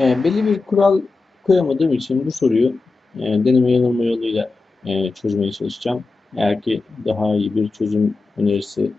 E, belli bir kural koyamadığım için bu soruyu e, deneme yanılma yoluyla e, çözmeye çalışacağım. Eğer ki daha iyi bir çözüm önerisi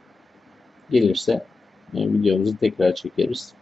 gelirse e, videomuzu tekrar çekeriz.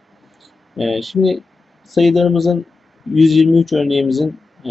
E, şimdi sayılarımızın 123 örneğimizin e,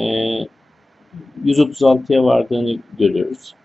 136'ya vardığını görüyoruz.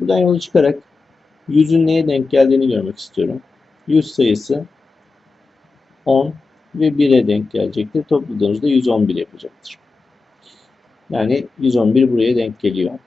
Buradan yola çıkarak 100'ün neye denk geldiğini görmek istiyorum. 100 sayısı 10 ve 1'e denk gelecektir. Topladığımızda 111 yapacaktır. Yani 111 buraya denk geliyor.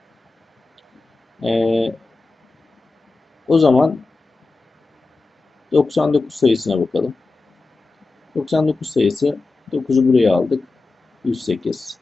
Ee, o zaman 99 sayısına bakalım. 99 sayısı 9'u buraya aldık. 108.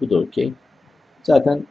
Bu da okey. Zaten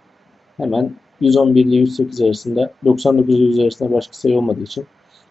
hemen 111 ile 108 arasında 99 ile 100 arasında başka sayı olmadığı için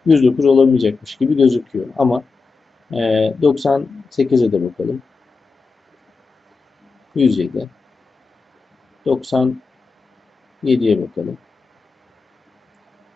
109 olamayacakmış gibi gözüküyor. Ama e, 98'e de bakalım. 107. 97'ye bakalım.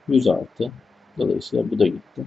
106. Dolayısıyla bu da gitti.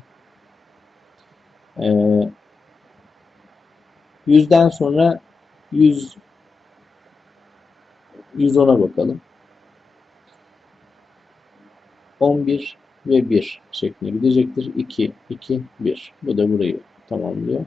E, 100'den sonra 100 110'a bakalım. 11 ve 1 şeklinde gidecektir. 2, 2, 1. Bu da burayı tamamlıyor.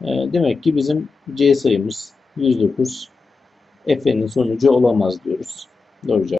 E, demek ki bizim C sayımız 109. F'nin sonucu olamaz diyoruz. Doğru cevap.